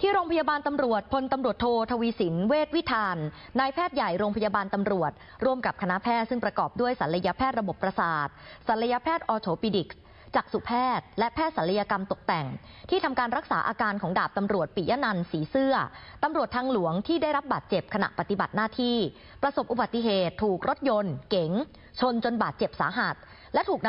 ที่โรงพยาบาลตำรวจพลตำรวจโททวีสินเวชวิธานนายแพทย์ใหญ่โรงพยาบาลตำรวจ ร่วมกับคณะแพทย์ซึ่งประกอบด้วยศัลยแพทย์ระบบประสาทศัลยแพทย์ออโถปิดิกส์จักษุแพทย์ และแพทย์ศัลยกรรมตกแต่ง ที่ทำการรักษาอาการของดาบตำรวจปิยนันท์สีเสื้อตำรวจทางหลวงที่ได้รับบาดเจ็บขณะปฏิบัติหน้าที่ ประสบอุบัติเหตุถูกรถยนต์ เก๋งชนจนบาดเจ็บสาหัส และถูกน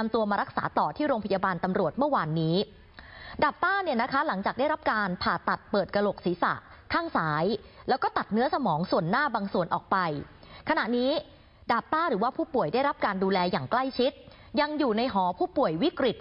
ำตัวมารักษาต่อที่โรงพยาบาลตำรวจเมื่อวานนี้ ดับต้าเนี่ยนะคะหลังจากได้รับการผ่าตัดเปิดกระโหลกศีรษะข้างซ้าย แล้วก็ตัดเนื้อสมองส่วนหน้าบางส่วนออกไป ขณะนี้ดาบต้าหรือว่าผู้ป่วยได้รับการดูแลอย่างใกล้ชิด ยังอยู่ในหอผู้ป่วยวิกฤต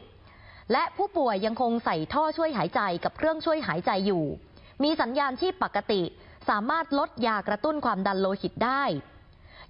และผู้ป่วยยังคงใส่ท่อช่วยหายใจกับเครื่องช่วยหายใจอยู่ มีสัญญาณชีพปกติ สามารถลดยากระตุ้นความดันโลหิตได้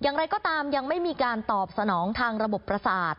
อย่างไรก็ตามยังไม่มีการตอบสนองทางระบบประสาท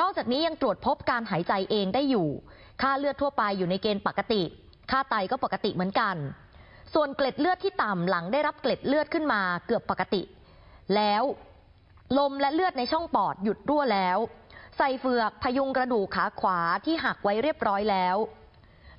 นอกจากนี้ยังตรวจพบการหายใจเองได้อยู่ ค่าเลือดทั่วไปอยู่ในเกณฑ์ปกติ ค่าไตก็ปกติเหมือนกัน ส่วนเกล็ดเลือดที่ต่ำหลังได้รับเกล็ดเลือดขึ้นมาเกือบปกติ แล้วลมและเลือดในช่องปอดหยุดรั่วแล้ว ใส่เฟือกพยุงกระดูกขาขวาที่หักไว้เรียบร้อยแล้ว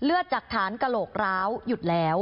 เลือดจากฐานกระโหลกร้าวหยุดแล้ว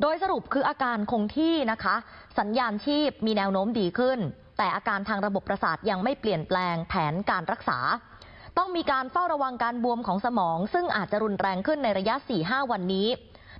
โดยสรุปคืออาการคงที่นะคะ สัญญาณชีพมีแนวโน้มดีขึ้น แต่อาการทางระบบประสาทยังไม่เปลี่ยนแปลงแผนการรักษา ต้องมีการเฝ้าระวังการบวมของสมอง ซึ่งอาจจะรุนแรงขึ้นในระยะ 4-5 วันนี้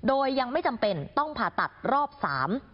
โดยยังไม่จำเป็นต้องผ่าตัดรอบ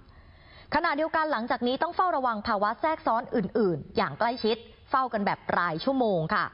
3 ขณะเดียวกันหลังจากนี้ต้องเฝ้าระวังภาวะแทรกซ้อนอื่น ๆ อย่างใกล้ชิด เฝ้ากันแบบรายชั่วโมงค่ะ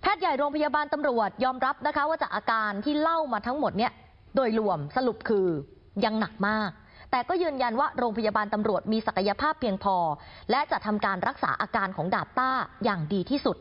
แพทย์ใหญ่โรงพยาบาลตำรวจยอมรับนะคะ ว่าจากอาการที่เล่ามาทั้งหมดเนี่ยโดยรวมสรุปคือยังหนักมาก แต่ก็ยืนยันว่าโรงพยาบาลตำรวจมีศักยภาพเพียงพอ และจะทำการรักษาอาการของดาบต้าอย่างดีที่สุด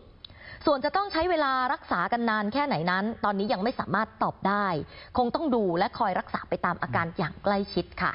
ส่วนจะต้องใช้เวลารักษากันนานแค่ไหนนั้น ตอนนี้ยังไม่สามารถตอบได้ คงต้องดูและคอยรักษาไปตามอาการอย่างใกล้ชิดค่ะ